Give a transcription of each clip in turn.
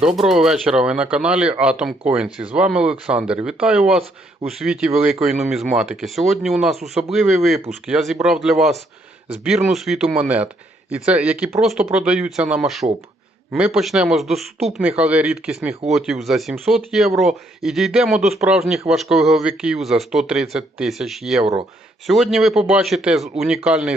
Доброго вечора. Ви на каналі Atom Coins. І з вами Олександр. Вітаю вас у світі великої нумізматики. Сьогодні у нас особливий випуск. Я зібрав для вас збірну світу монет, і це які просто продаються на Машоп. Ми почнемо з доступних, але рідкісних лотів за 700 євро і дійдемо до справжніх важковиговиків за 130 тисяч євро. Сьогодні ви побачите унікальний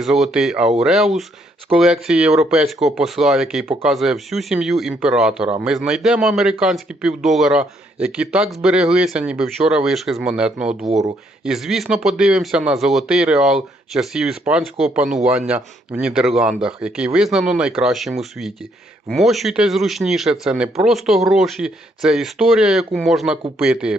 золотий Ауреус з колекції європейського посла, який показує всю сім'ю імператора. Ми знайдемо американські півдолара, які так збереглися, ніби вчора вийшли з монетного двору. І, звісно, подивимося на золотий реал часів іспанського панування в Нідерландах, який визнано найкращим у світі. Вмощуйтесь зручніше, це не просто гроші, це історія, яку можна купити.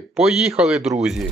Поїхали, друзі!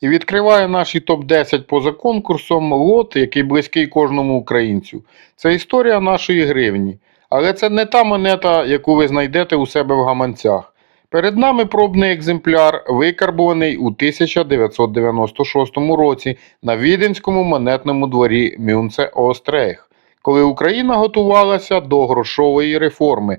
І відкриває наші топ-10 поза конкурсом лот, який близький кожному українцю. Це історія нашої гривні. Але це не та монета, яку ви знайдете у себе в гаманцях. Перед нами пробний екземпляр, викарбуваний у 1996 році на Віденському монетному дворі Мюнце Острейх. Коли Україна готувалася до грошової реформи,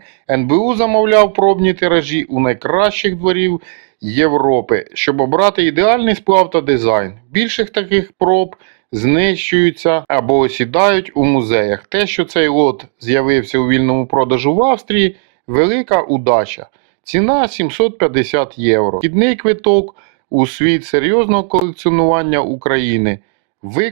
НБУ замовляв пробні тиражі у найкращих дворів Європи, щоб обрати ідеальний сплав та дизайн. Більших таких проб знищуються або осідають у музеях. Те, що цей лот з'явився у вільному продажу в Австрії, велика удача. Ціна 750 євро. Вхідний квиток у світ серйозного колекціонування України. Ви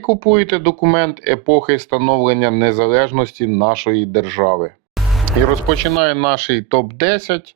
купуєте документ епохи становлення незалежності нашої держави. І розпочинає наш топ-10.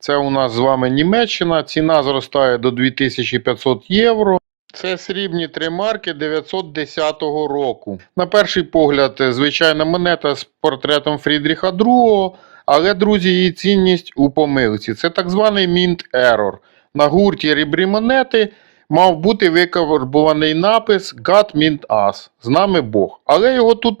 Це у нас з вами Німеччина. Ціна зростає до 2500 євро. Це срібні три марки 910 року. На перший погляд, звичайна монета з портретом Фрідріха II, але, друзі, її цінність у помилці. Це так званий Mint Error. На гурті рібрі монети мав бути викарбований напис God Mint Us. З нами Бог. Але його тут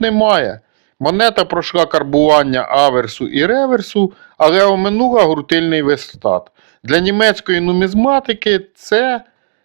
немає. Монета пройшла карбування аверсу і реверсу, але оминула гуртильний вестат. Для німецької нумізматики це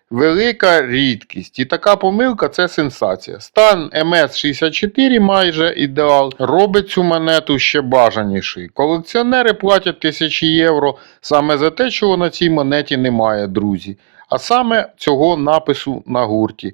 велика рідкість. І така помилка це сенсація. Стан МС-64 майже ідеал робить цю монету ще бажанішою. Колекціонери платять тисячі євро саме за те, чого на цій монеті немає, друзі. А саме цього напису на гурті.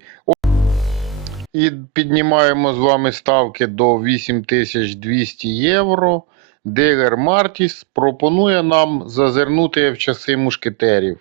І піднімаємо з вами ставки до 8200 євро. Дилер Мартіс пропонує нам зазирнути в часи мушкетерів.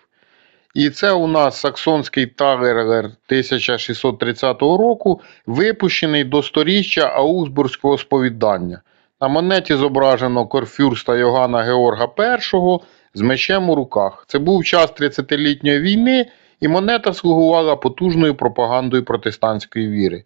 І це у нас саксонський Тагерлер 1630 року, випущений до сторіччя Аусбурзького сповідання. На монеті зображено корфюрста Йогана Георга І з мечем у руках. Це був час 30-літньої війни, і монета слугувала потужною пропагандою протестантської віри.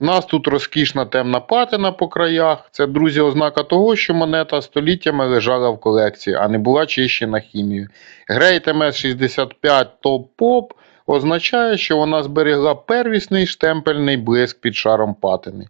У нас тут розкішна темна патина по краях. Це, друзі, ознака того, що монета століттями лежала в колекції, а не була чищена хімією. MS65 Top Pop означає, що вона зберегла первісний штемпельний блиск під шаром патини.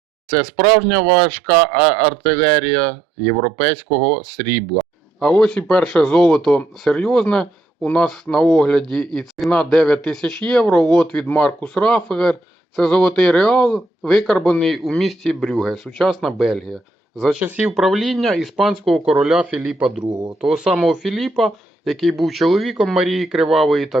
Це справжня важка артилерія європейського срібла. А ось і перше золото серйозне у нас на огляді, і ціна 9 тисяч євро. Лот від Маркус Раффелер. Це золотий реал, викарбаний у місті Брюге, сучасна Бельгія. За часів правління іспанського короля Філіпа II, того самого Філіпа, який був чоловіком Марії Кривавої та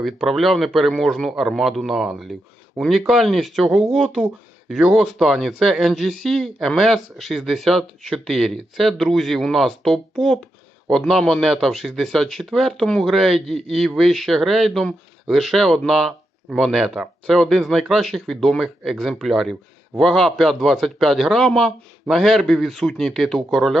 відправляв непереможну армаду на Англію. Унікальність цього лоту в його стані це NGC MS64. Це, друзі, у нас топ-поп. Одна монета в 64-му грейді і вище грейдом лише одна монета. Це один з найкращих відомих екземплярів. Вага 5,25 грама. На гербі відсутній титул короля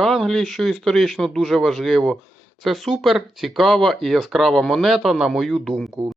Англії, що історично дуже важливо. Це супер цікава і яскрава монета, на мою думку.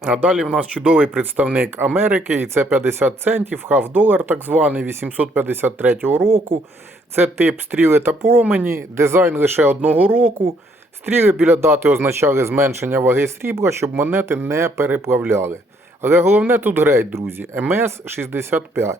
А далі в нас чудовий представник Америки, і це 50 центів, хав долар так званий 853 року. Це тип стріли та промені, дизайн лише одного року. Стріли біля дати означали зменшення ваги срібла, щоб монети не переплавляли. Але головне тут грейд, друзі, МС-65.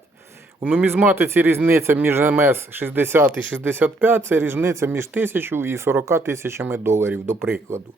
У нумізматиці різниця між МС-60 і 65 це різниця між 1000 і 40 тисячами доларів, до прикладу.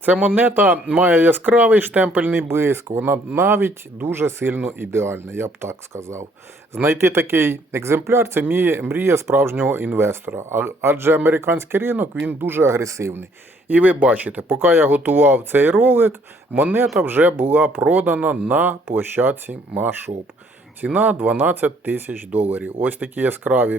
Ця монета має яскравий штемпельний блиск, вона навіть дуже сильно ідеальна, я б так сказав. Знайти такий екземпляр це мрія, справжнього інвестора. Адже американський ринок він дуже агресивний. І ви бачите, поки я готував цей ролик, монета вже була продана на площадці Машоп. Ціна 12 тисяч доларів. Ось такі яскраві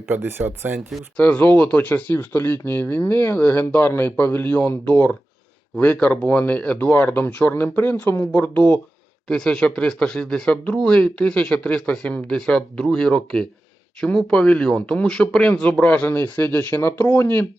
50 центів. Це золото часів столітньої війни, легендарний павільйон Дор, викарбуваний Едуардом Чорним принцем у Бордо 1362-1372 роки. Чому павільйон? Тому що принц зображений сидячи на троні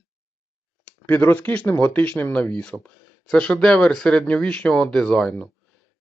під розкішним готичним навісом. Це шедевр середньовічного дизайну.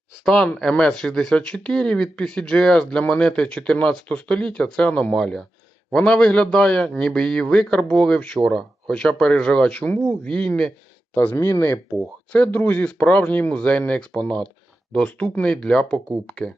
Стан МС-64 від PCGS для монети 14 століття це аномалія. Вона виглядає, ніби її викарбували вчора, хоча пережила чуму, війни та зміни епох. Це, друзі, справжній музейний експонат, доступний для покупки.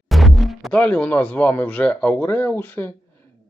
Далі у нас з вами вже ауреуси.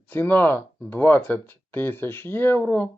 Ціна 20 тисяч євро.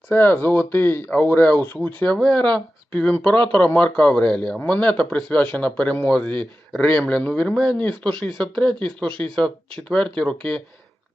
Це золотий ауреус Луція Вера, співімператора Марка Аврелія. Монета присвячена перемозі римлян у Вірменії 163-164 роки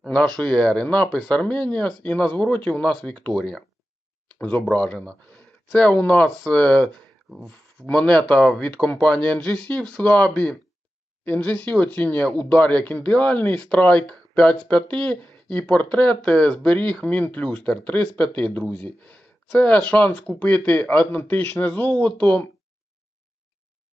нашої ери. Напис Арменіас і на звороті у нас Вікторія зображена. Це у нас е, монета від компанії NGC в слабі. NGC оцінює удар як ідеальний, страйк 5 з 5 і портрет е, зберіг Мінт Люстер 3 з 5, друзі. Це шанс купити античне золото,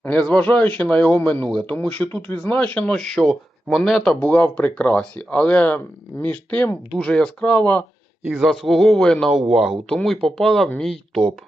незважаючи на його минуле. Тому що тут відзначено, що монета була в прикрасі, але між тим дуже яскрава і заслуговує на увагу, тому й попала в мій топ.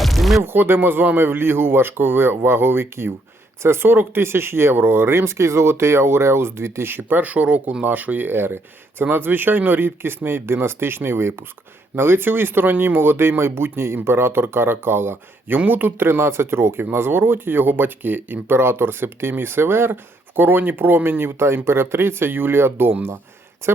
І ми входимо з вами в лігу важковаговиків. Це 40 тисяч євро. Римський золотий ауреус 2001 року нашої ери. Це надзвичайно рідкісний династичний випуск. На лицевій стороні молодий майбутній імператор Каракала. Йому тут 13 років. На звороті його батьки імператор Септимій Север в короні променів та імператриця Юлія Домна. Це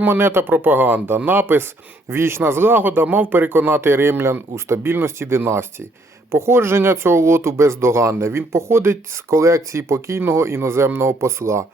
монета пропаганда. Напис Вічна злагода мав переконати римлян у стабільності династій. Походження цього лоту бездоганне. Він походить з колекції покійного іноземного посла,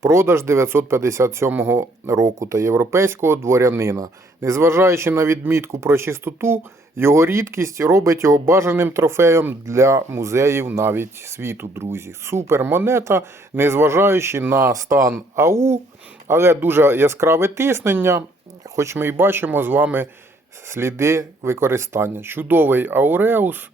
продаж 957 року та європейського дворянина. Незважаючи на відмітку про чистоту, його рідкість робить його бажаним трофеєм для музеїв навіть світу, друзі. Супер монета, незважаючи на стан АУ, але дуже яскраве тиснення, хоч ми і бачимо з вами сліди використання. Чудовий ауреус,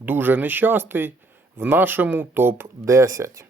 дуже нещастий в нашому топ-10.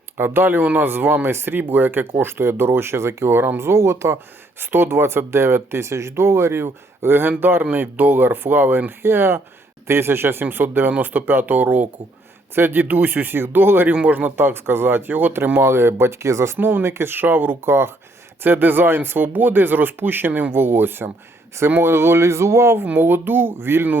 А далі у нас з вами срібло, яке коштує дорожче за кілограм золота 129 тисяч доларів. Легендарний долар Флавенхеа 1795 року. Це дідусь усіх доларів, можна так сказати. Його тримали батьки-засновники США в руках. Це дизайн свободи з розпущеним волоссям. Символізував молоду вільну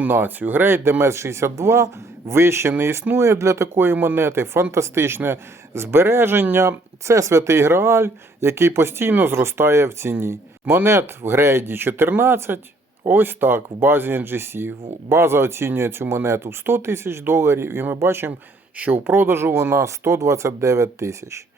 націю. Грейд ДМС-62 вище не існує для такої монети. Фантастичне збереження. Це святий Грааль, який постійно зростає в ціні. Монет в грейді 14. Ось так, в базі NGC. База оцінює цю монету в 100 тисяч доларів, і ми бачимо, що в продажу вона 129 тисяч.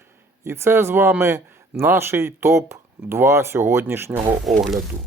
І це з вами наш топ-2 сьогоднішнього огляду.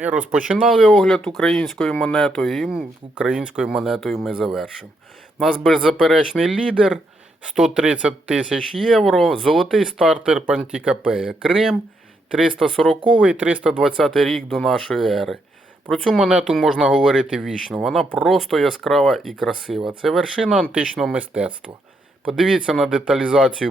Ми розпочинали огляд українською монетою, і українською монетою ми завершимо. У нас беззаперечний лідер 130 тисяч євро, золотий стартер Пантікапея, Крим, 340-320 рік до нашої ери. Про цю монету можна говорити вічно. Вона просто яскрава і красива. Це вершина античного мистецтва. Подивіться на деталізацію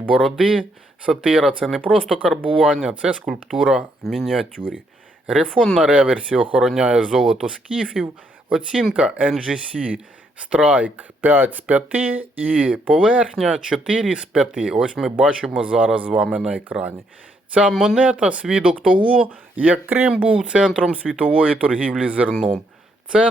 бороди, сатира це не просто карбування, це скульптура в мініатюрі. Грифон на реверсі охороняє золото скіфів. Оцінка NGC Strike 5 з 5 і поверхня 4 з 5. Ось ми бачимо зараз з вами на екрані. Ця монета свідок того, як Крим був центром світової торгівлі зерном. Це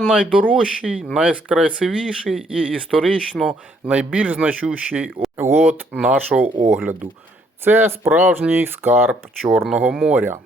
найдорожчий, найкрасивіший і історично найбільш значущий лот нашого огляду. Це справжній скарб Чорного моря.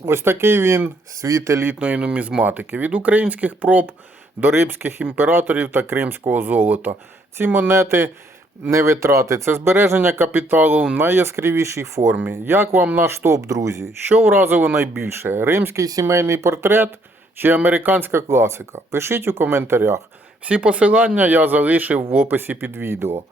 Ось такий він світ елітної нумізматики. Від українських проб до римських імператорів та кримського золота. Ці монети не витрати, це збереження капіталу в найяскравішій формі. Як вам наш топ, друзі? Що вразило найбільше? Римський сімейний портрет чи американська класика? Пишіть у коментарях. Всі посилання я залишив в описі під відео.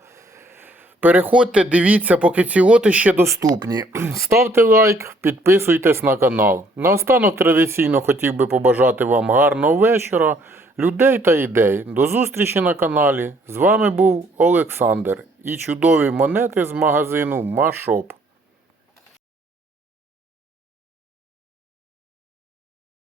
Переходьте, дивіться, поки ці лоти ще доступні. Ставте лайк, підписуйтесь на канал. Наостанок традиційно хотів би побажати вам гарного вечора, людей та ідей. До зустрічі на каналі. З вами був Олександр і чудові монети з магазину Машоп.